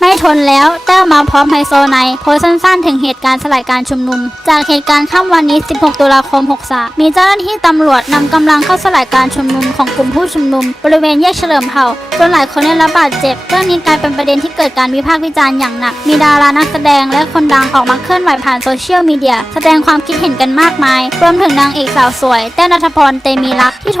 ไม่ทนแล้วแต้วมาพร้อมไฮโซไนโพสสั้นๆ ถึงเหตุการณ์สลายการชุมนุม จากเหตุการณ์ค่ำวันนี้ 16 ตุลาคม 63 มีเจ้าหน้าที่ตำรวจนำกำลังเข้าสลายการชุมนุมของกลุ่มผู้ชุมนุม บริเวณแยกเฉลิมเผ่าจนหลายคนได้รับบาดเจ็บ เรื่องนี้กลายเป็นประเด็นที่เกิดการวิพากษ์วิจารณ์อย่างหนัก มีดารานักแสดงและคนดังออกมาเคลื่อนไหวผ่านโซเชียลมีเดีย แสดงความคิดเห็นกันมากมาย รวมถึงนางเอกสาวสวย แต้นัทพร เตมีรักที่ท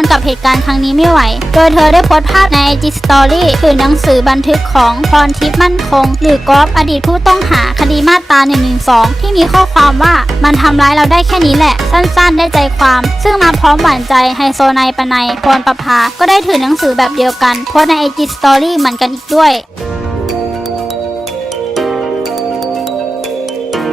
นกับเหตุการณ์ครั้งนี้ไม่ไหว โดยเธอได้โพสต์ภาพใน IG Story คือหนังสือบันทึกของพรทิพย์มั่นคง หรือกอฟอดีตผู้ต้องหาคดีมาตรา112 ที่มีข้อความว่ามันทำร้ายเราได้แค่นี้แหละ สั้นๆ ได้ใจความ ซึ่งมาพร้อมหวานใจไฮโซไนปนัยพรประภา ก็ได้ถือหนังสือแบบเดียวกันโพสต์ใน IG Story เหมือนกันอีกด้วย